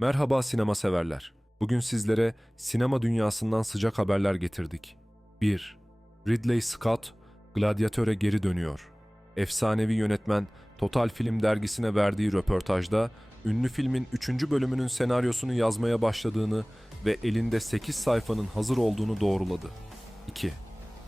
Merhaba sinema severler. Bugün sizlere sinema dünyasından sıcak haberler getirdik. 1. Ridley Scott, Gladiatöre geri dönüyor. Efsanevi yönetmen Total Film dergisine verdiği röportajda ünlü filmin 3. bölümünün senaryosunu yazmaya başladığını ve elinde 8 sayfanın hazır olduğunu doğruladı. 2.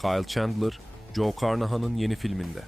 Kyle Chandler, Joe Carnahan'ın yeni filminde.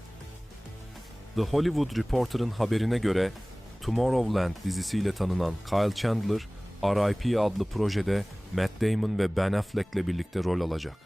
The Hollywood Reporter'ın haberine göre Tomorrowland dizisiyle tanınan Kyle Chandler, R.I.P. adlı projede Matt Damon ve Ben Affleck'le birlikte rol alacak.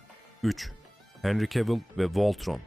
3. Henry Cavill ve Voltron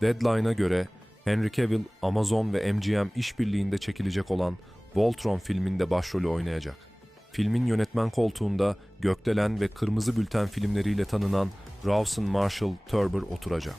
Deadline'a göre Henry Cavill, Amazon ve MGM işbirliğinde çekilecek olan Voltron filminde başrolü oynayacak. Filmin yönetmen koltuğunda Gökdelen ve Kırmızı Bülten filmleriyle tanınan Rawson Marshall Turber oturacak.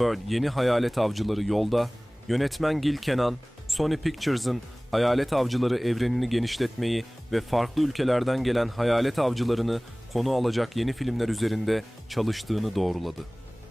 Bird yeni Hayalet Avcıları yolda, yönetmen Gil Kenan, Sony Pictures'ın Hayalet Avcıları evrenini genişletmeyi ve farklı ülkelerden gelen hayalet avcılarını konu alacak yeni filmler üzerinde çalıştığını doğruladı.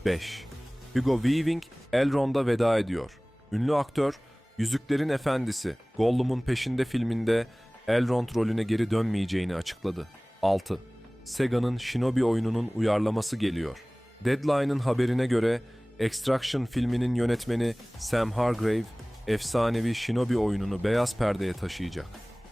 5. Hugo Weaving Elrond'a veda ediyor. Ünlü aktör, Yüzüklerin Efendisi, Gollum'un Peşinde filminde Elrond rolüne geri dönmeyeceğini açıkladı. 6. Sega'nın Shinobi oyununun uyarlaması geliyor. Deadline'ın haberine göre Extraction filminin yönetmeni Sam Hargrave, efsanevi Shinobi oyununu beyaz perdeye taşıyacak.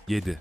7.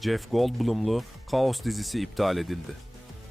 Jeff Goldblum'lu Chaos dizisi iptal edildi.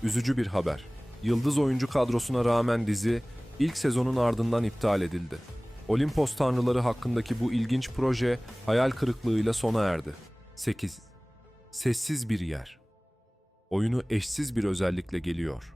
Üzücü bir haber. Yıldız oyuncu kadrosuna rağmen dizi ilk sezonun ardından iptal edildi. Olimpos tanrıları hakkındaki bu ilginç proje hayal kırıklığıyla sona erdi. 8. Sessiz bir yer. Oyunu eşsiz bir özellikle geliyor.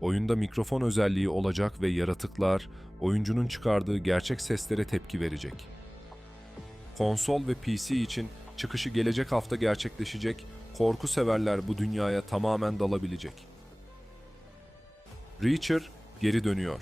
Oyunda mikrofon özelliği olacak ve yaratıklar oyuncunun çıkardığı gerçek seslere tepki verecek. Konsol ve PC için çıkışı gelecek hafta gerçekleşecek, korku severler bu dünyaya tamamen dalabilecek. Reacher geri dönüyor.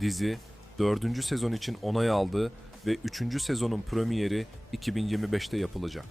Dizi 4. sezon için onay aldı ve 3. sezonun premieri 2025'te yapılacak.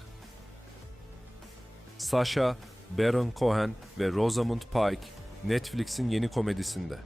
Sasha, Baron Cohen ve Rosamund Pike Netflix'in yeni komedisinde.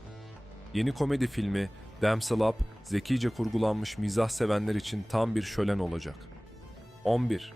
Yeni komedi filmi Damsel Up, zekice kurgulanmış mizah sevenler için tam bir şölen olacak. 11.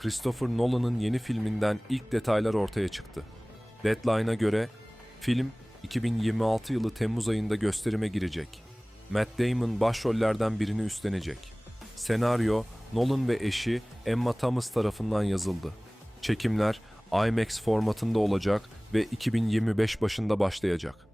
Christopher Nolan'ın yeni filminden ilk detaylar ortaya çıktı. Deadline'a göre film 2026 yılı Temmuz ayında gösterime girecek. Matt Damon başrollerden birini üstlenecek. Senaryo Nolan ve eşi Emma Thomas tarafından yazıldı. Çekimler IMAX formatında olacak ve 2025 başında başlayacak.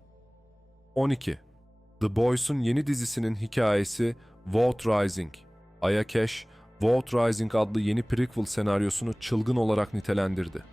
12. The Boys'un yeni dizisinin hikayesi Vault Rising. Aya Cash, Vault Rising adlı yeni prequel senaryosunu çılgın olarak nitelendirdi.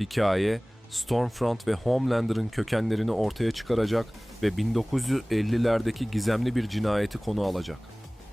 Hikaye, Stormfront ve Homelander'ın kökenlerini ortaya çıkaracak ve 1950'lerdeki gizemli bir cinayeti konu alacak.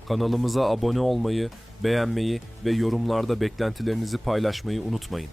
Kanalımıza abone olmayı, beğenmeyi ve yorumlarda beklentilerinizi paylaşmayı unutmayın.